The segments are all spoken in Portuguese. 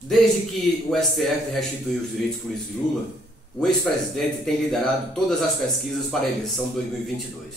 Desde que o STF restituiu os direitos políticos de Lula, o ex-presidente tem liderado todas as pesquisas para a eleição de 2022.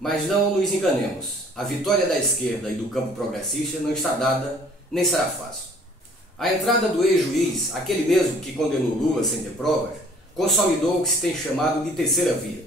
Mas não nos enganemos, a vitória da esquerda e do campo progressista não está dada nem será fácil. A entrada do ex-juiz, aquele mesmo que condenou Lula sem ter provas, consolidou o que se tem chamado de terceira via.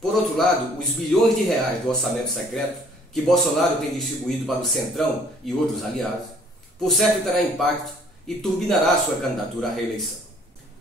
Por outro lado, os bilhões de reais do orçamento secreto que Bolsonaro tem distribuído para o Centrão e outros aliados, por certo terá impacto e turbinará sua candidatura à reeleição.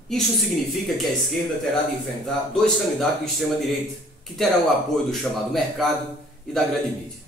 Isso significa que a esquerda terá de enfrentar dois candidatos de extrema-direita, que terão o apoio do chamado mercado e da grande mídia.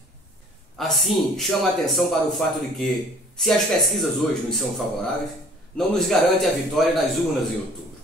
Assim, chama a atenção para o fato de que, se as pesquisas hoje nos são favoráveis, não nos garante a vitória nas urnas em outubro.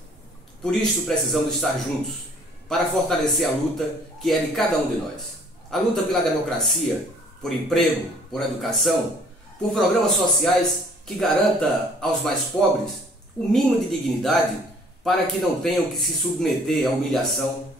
Por isso, precisamos estar juntos para fortalecer a luta que é de cada um de nós. A luta pela democracia, por emprego, por educação, por programas sociais que garanta aos mais pobres o mínimo de dignidade para que não tenham que se submeter à humilhação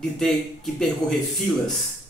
de ter que percorrer filas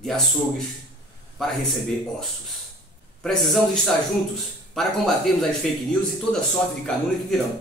de açougues para receber ossos. Precisamos estar juntos para combatermos as fake news e toda sorte de calúnia que virão,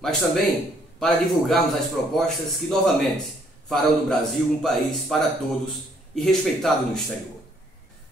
mas também para divulgarmos as propostas que novamente farão do Brasil um país para todos e respeitado no exterior.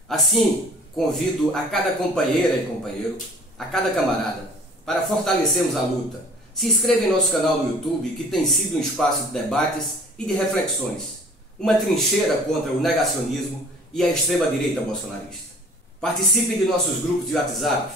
Assim, convido a cada companheira e companheiro, a cada camarada, para fortalecermos a luta. Se inscreva em nosso canal no YouTube, que tem sido um espaço de debates e de reflexões, uma trincheira contra o negacionismo e a extrema-direita bolsonarista. Participe de nossos grupos de WhatsApp.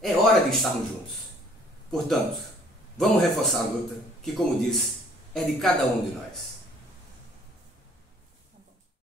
É hora de estarmos juntos. Portanto, vamos reforçar a luta, que, como disse, é de cada um de nós.